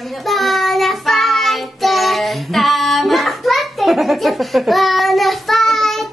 Bonafide. Bonne Attends, va Bonne fête.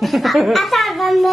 Tamara. Bonne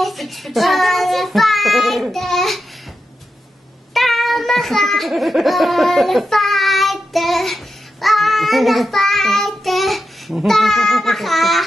Tamara.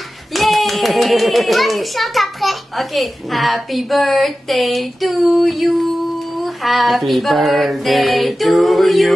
Moi, chante après. Ok. Happy birthday to you. Happy birthday to you.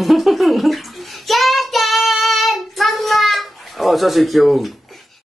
Justin! Mama! Oh, co cute.